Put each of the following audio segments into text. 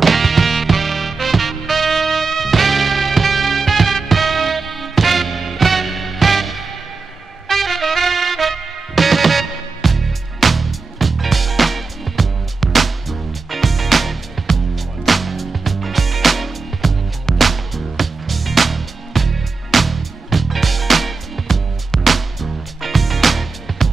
Bye.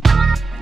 Bye.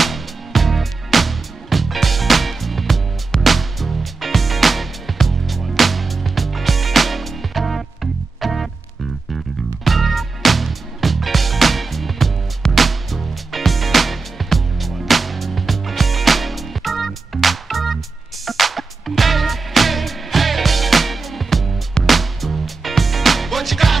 what you got.